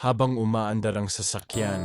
Habang umaandar ang sasakyan,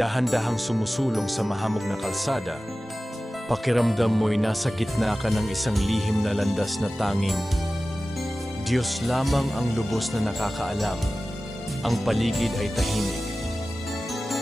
dahan-dahang sumusulong sa mahamog na kalsada, pakiramdam mo'y nasa gitna ka ng isang lihim na landas na tanging Diyos lamang ang lubos na nakakaalam. Ang paligid ay tahimik.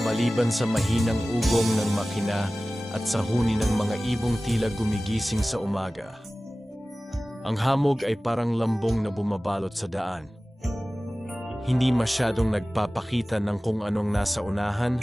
Maliban sa mahinang ugong ng makina at sa huni ng mga ibong tila gumigising sa umaga. Ang hamog ay parang lambong na bumabalot sa daan. Hindi masyadong nagpapakita ng kung anong nasa unahan,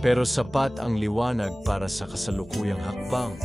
pero sapat ang liwanag para sa kasalukuyang hakbang.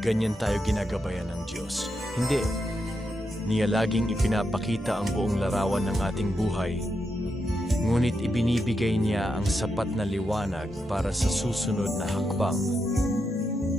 Ganyan tayo ginagabayan ng Diyos. Hindi. Niya laging ipinapakita ang buong larawan ng ating buhay. Ngunit ibinibigay niya ang sapat na liwanag para sa susunod na hakbang.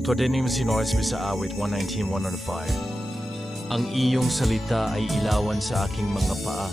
Tuwadenim sinoras sa awit 119.105 Ang iyong salita ay ilawan sa aking mga paa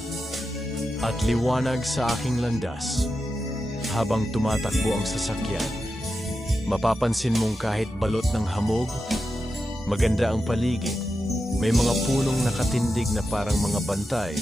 at liwanag sa aking landas habang tumatakbo ang sasakyan. Mapapansin mong kahit balot ng hamog, maganda ang paligid. May mga punong nakatindig na parang mga bantay.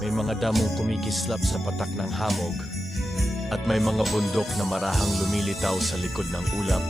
May mga damong kumikislap sa patak ng hamog. At may mga bundok na marahang lumilitaw sa likod ng ulap.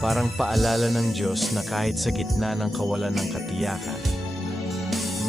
Parang paalala ng Diyos na kahit sa gitna ng kawalan ng katiyakan,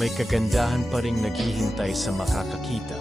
may kagandahan pa ring naghihintay sa makakakita.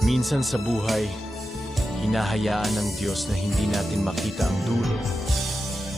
Minsan sa buhay, hinahayaan ng Diyos na hindi natin makita ang dulo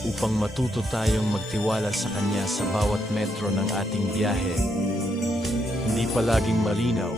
upang matuto tayong magtiwala sa Kanya sa bawat metro ng ating biyahe. Hindi palaging malinaw,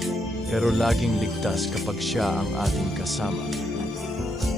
pero laging ligtas kapag Siya ang ating kasama.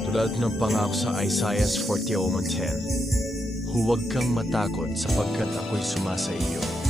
Tulad ng pangako sa Isaiah 40:10, Huwag kang matakot sapagkat ako'y sumasa iyo.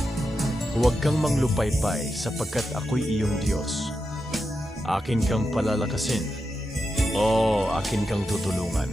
Huwag kang manglupaypay sapagkat ako'y iyong Diyos. Akin kang palalakasin. O akin kang tutulungan.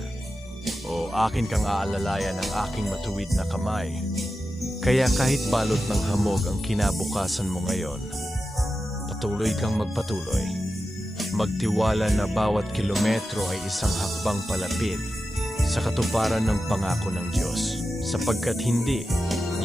O akin kang aalalayan ng aking matuwid na kamay. Kaya kahit balot ng hamog ang kinabukasan mo ngayon, patuloy kang magpatuloy. Magtiwala na bawat kilometro ay isang hakbang palapit sa katuparan ng pangako ng Diyos. Sapagkat hindi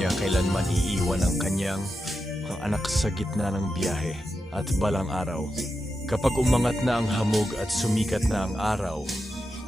niya kailanman iiwan ang kanyang ang anak sa gitna ng biyahe at balang araw. Kapag umangat na ang hamog at sumikat na ang araw,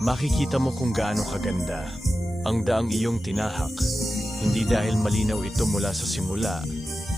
makikita mo kung gaano kaganda ang daang iyong tinahak. Hindi dahil malinaw ito mula sa simula,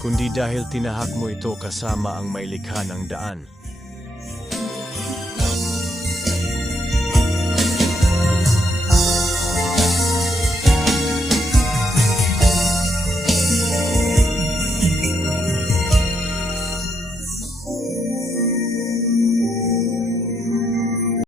kundi dahil tinahak mo ito kasama ang mailikha ng daan.